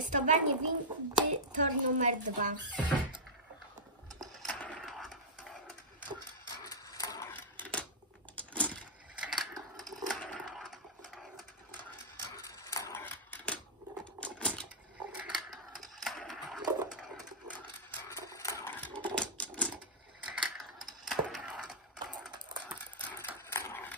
Testowanie windy tor numer dwa.